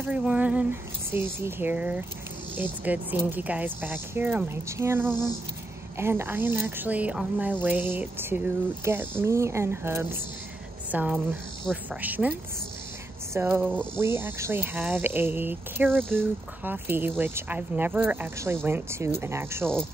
everyone, Susie here. It's good seeing you guys back here on my channel. And I am actually on my way to get me and Hubs some refreshments. So we actually have a Caribou coffee, which I've never actually went to an actual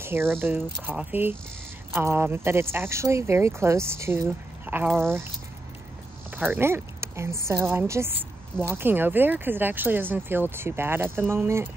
Caribou coffee. Um, but it's actually very close to our apartment. And so I'm just walking over there because it actually doesn't feel too bad at the moment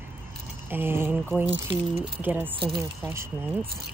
and going to get us some refreshments.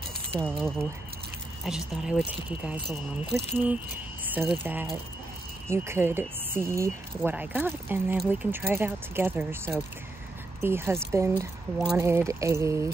So I just thought I would take you guys along with me so that you could see what I got and then we can try it out together. So the husband wanted a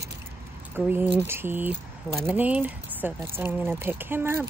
green tea lemonade. So that's what I'm gonna pick him up.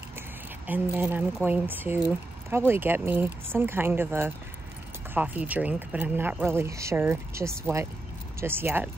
And then I'm going to probably get me some kind of a coffee drink, but I'm not really sure just what just yet.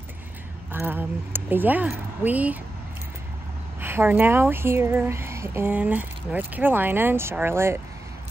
Um, but yeah, we are now here in North Carolina in Charlotte.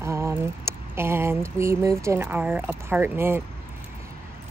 Um, and we moved in our apartment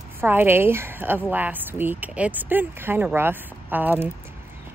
Friday of last week. It's been kind of rough. Um,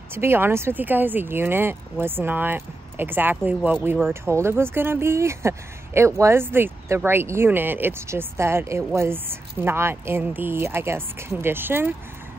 to be honest with you guys, the unit was not exactly what we were told it was going to be. it was the, the right unit. It's just that it was not in the, I guess, condition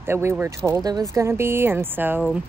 that we were told it was going to be. And so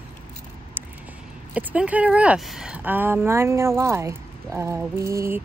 it's been kind of rough. Um, I'm not even going to lie. Uh, we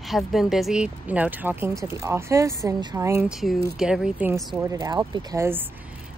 have been busy, you know, talking to the office and trying to get everything sorted out because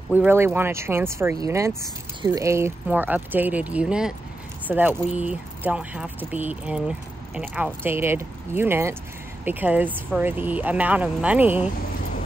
we really want to transfer units to a more updated unit so that we don't have to be in an outdated unit because for the amount of money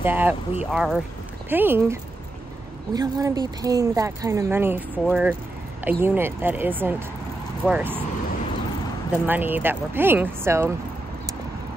that we are paying, we don't want to be paying that kind of money for a unit that isn't worth the money that we're paying. So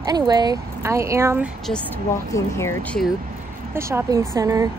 anyway, I am just walking here to the shopping center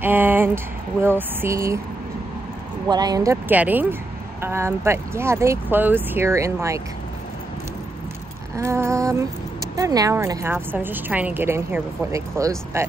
and we'll see what I end up getting. Um, but yeah, they close here in like um, about an hour and a half. So I'm just trying to get in here before they close. But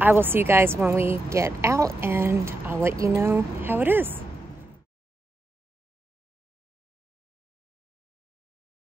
I will see you guys when we get out and I'll let you know how it is.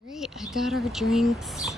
Great, I got our drinks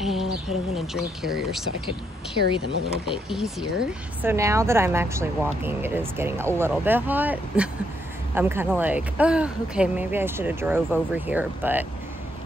and I put them in a drink carrier so I could carry them a little bit easier. So now that I'm actually walking, it is getting a little bit hot. I'm kind of like, oh, okay, maybe I should have drove over here, but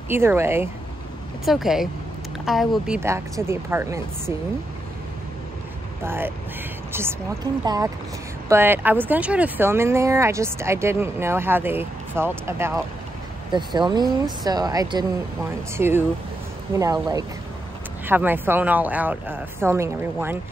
either way, it's okay. I will be back to the apartment soon, but just walking back. But I was gonna try to film in there. I just, I didn't know how they felt about the filming, so I didn't want to, you know, like have my phone all out uh, filming everyone.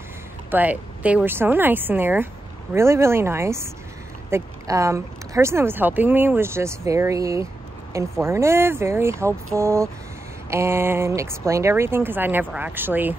But they were so nice in there, really, really nice. The um, person that was helping me was just very informative, very helpful, and explained everything because I never actually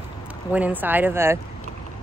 went inside of a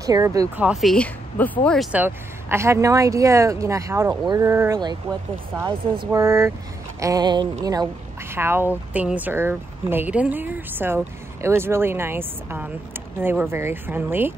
Caribou coffee before. So I had no idea, you know, how to order, like what the sizes were, and, you know, how things are made in there. So it was really nice. Um, they were very friendly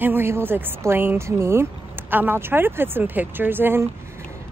and were able to explain to me. Um, I'll try to put some pictures in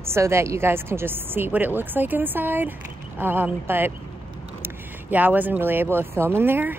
so that you guys can just see what it looks like inside. Um, but yeah, I wasn't really able to film in there.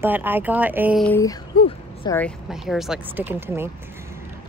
But I got a, whew, sorry, my hair is like sticking to me.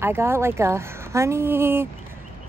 I got like a honey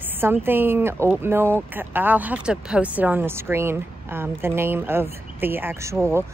something oat milk. I'll have to post it on the screen, um, the name of the actual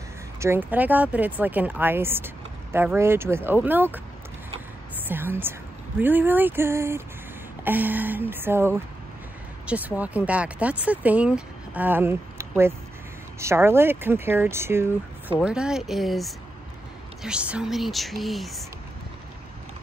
drink that I got, but it's like an iced beverage with oat milk. Sounds really, really good. And so just walking back, that's the thing um, with Charlotte compared to Florida is there's so many trees.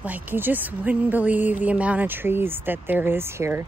Like you just wouldn't believe the amount of trees that there is here.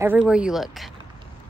Everywhere you look,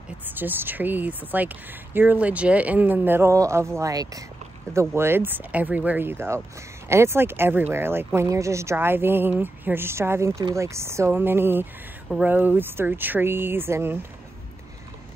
it's just trees. It's like you're legit in the middle of like the woods everywhere you go. And it's like everywhere. Like when you're just driving, you're just driving through like so many roads through trees and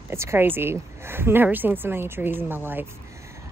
it's crazy. Never seen so many trees in my life.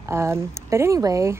Um, but anyway,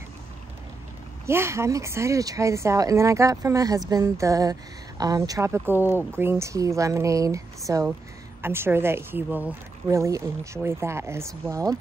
yeah, I'm excited to try this out. And then I got from my husband the um, tropical green tea lemonade. So I'm sure that he will really enjoy that as well.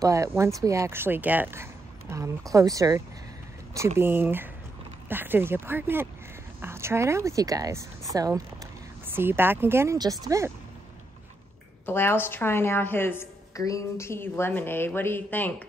But once we actually get um, closer to being back to the apartment, I'll try it out with you guys. So see you back again in just a bit. Bilal's trying out his green tea lemonade. What do you think?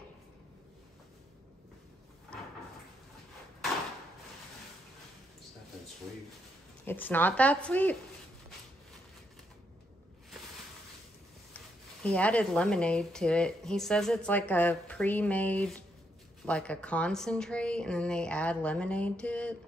It's not that sweet. It's not that sweet. He added lemonade to it. He says it's like a pre-made, like a concentrate, and then they add lemonade to it.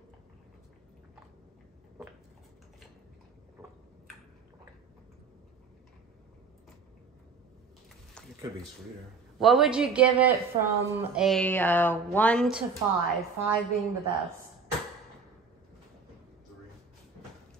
It could be sweeter. What would you give it from a uh, one to five? Five being the best. Three.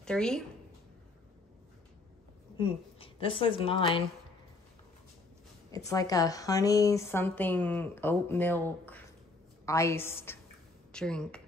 Three? Hmm. This was mine. It's like a honey something oat milk iced drink.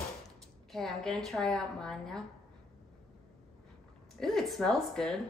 Okay, I'm gonna try out mine now. Ooh, it smells good.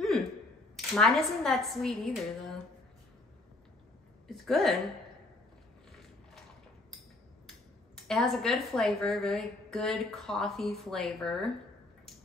Hmm. Mine isn't that sweet either though. It's good. It has a good flavor, very good coffee flavor.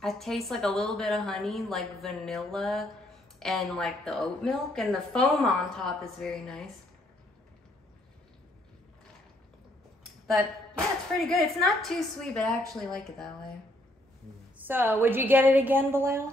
It tastes like a little bit of honey, like vanilla and like the oat milk and the foam on top is very nice. But yeah, it's pretty good. It's not too sweet, but I actually like it that way. So would you get it again, Bilal?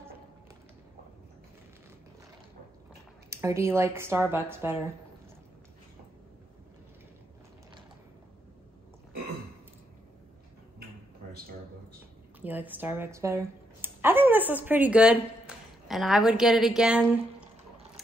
Or do you like Starbucks better? Probably Starbucks. You like Starbucks better? I think this is pretty good. And I would get it again.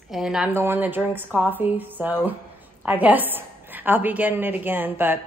And I'm the one that drinks coffee, so I guess I'll be getting it again. But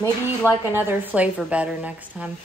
maybe you like another flavor better next time.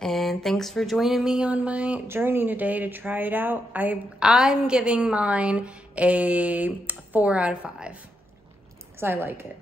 And thanks for joining me on my journey today to try it out. I, I'm giving mine a four out of five because I like it.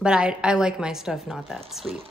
But I, I like my stuff not that sweet.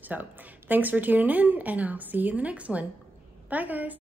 So thanks for tuning in and I'll see you in the next one. Bye guys.